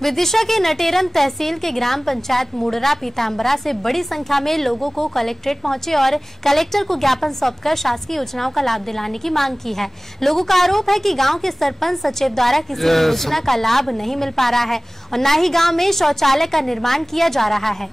विदिशा के नटेरन तहसील के ग्राम पंचायत मुडरा पीताम्बरा से बड़ी संख्या में लोगों को कलेक्ट्रेट पहुँचे और कलेक्टर को ज्ञापन सौंपकर शासकीय योजनाओं का लाभ दिलाने की मांग की है। लोगों का आरोप है कि गाँव के सरपंच सचिव द्वारा किसी योजना का लाभ नहीं मिल पा रहा है और न ही गाँव में शौचालय का निर्माण किया जा रहा है।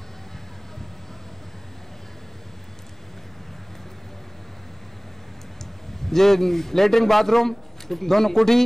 लेटरिन बाथरूम दोनों कुटी,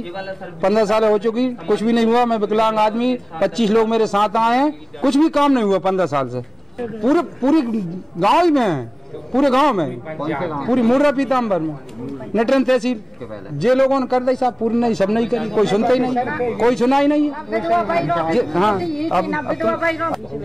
पंद्रह साल हो चुकी, कुछ भी नहीं हुआ, मैं विकलांग आदमी, पच्चीस लोग मेरे साथ आए हैं, कुछ भी काम नहीं हुआ पंद्रह साल से। पूरे पूरी गाँव ही में है। पूरे गाँव में। पूरी मुर्रा पीताम्बर में। नटरन तहसील। जे लोगों ने कर दी साहब पूरी नहीं सब नहीं करी कोई सुनता ही नहीं। कोई सुना ही। नहीं है हाँ। अब,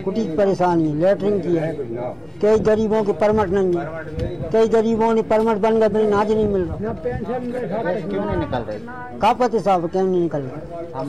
कुटी की परेशानी लेटरिन की है। कई गरीबों के परमट नहीं है। कई गरीबों ने परमट बन गए लेकिन आज नहीं मिल रहा। क्यों नहीं निकल रहे? का पता साहब क्यों नहीं निकल रहा?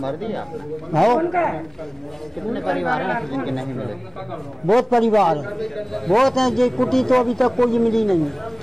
हो। कितने परिवार हैं जिनके नहीं मिले? बहुत परिवार है। बहुत है जो कुटी तो अभी तक कोई मिली नहीं है।